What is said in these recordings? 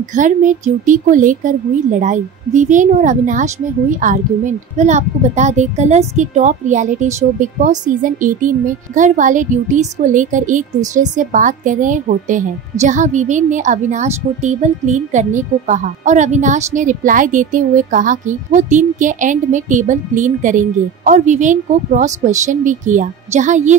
घर में ड्यूटी को लेकर हुई लड़ाई। विवेन और अविनाश में हुई आर्ग्यूमेंट वेल आपको बता दे कलर्स के top reality show Bigg Boss season 18 में घर वाले ड्यूटीज़ को लेकर एक दूसरे से बात कर रहे होते हैं, जहाँ विवेन ने अविनाश को टेबल क्लीन करने को कहा और अविनाश ने रिप्लाई देते हुए कहा कि वो दिन के एंड में टेबल क्लीन करेंगे और विवेन को क्रॉस क्वेश्चन भी किया, जहाँ ये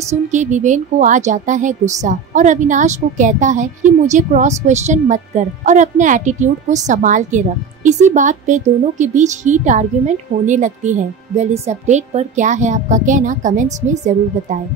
सुन के विवेन को आ जाता है गुस्सा और अविनाश को कहता है की मुझे क्रॉस क्वेश्चन मत कर और अपने अपने एटीट्यूड को संभाल के रख इसी बात पे दोनों के बीच हीट आर्ग्यूमेंट होने लगती है वेल इस अपडेट पर क्या है आपका कहना कमेंट्स में ज़रूर बताएँ।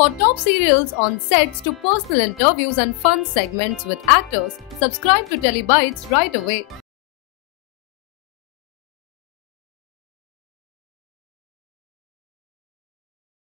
For top serials on sets to personal interviews and fun segments with actors, subscribe to Telebytes right away.